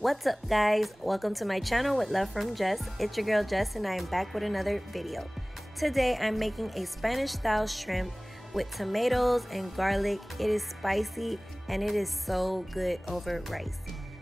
What's up guys? Welcome to my channel with love from Jess. It's your girl Jess and I am back with another video. Today I'm making a Spanish style shrimp with tomatoes and garlic. It is spicy and it is so good over rice.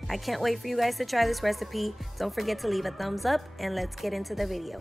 I can't wait for you guys to try this recipe. Don't forget to leave a thumbs up and let's get into the video.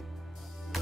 So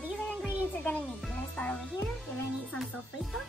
these are ingredients you're gonna need. You're gonna start over here. You're gonna need some sofrito.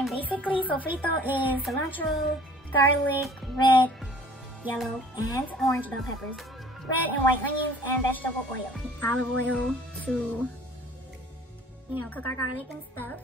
And basically, sofrito is cilantro, garlic, red, yellow, and orange bell peppers, red and white onions, and vegetable oil. Olive oil to, you know, cook our garlic and stuff.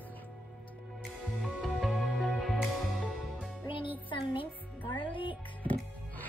We're gonna need some minced garlic,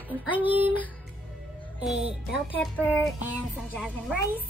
an onion, a bell pepper, and some jasmine rice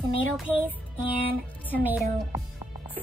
tomato paste, and tomato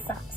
sauce.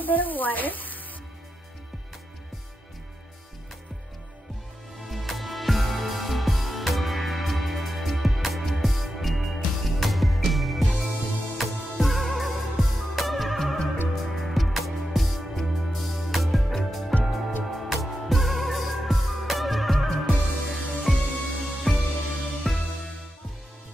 Little bit of water.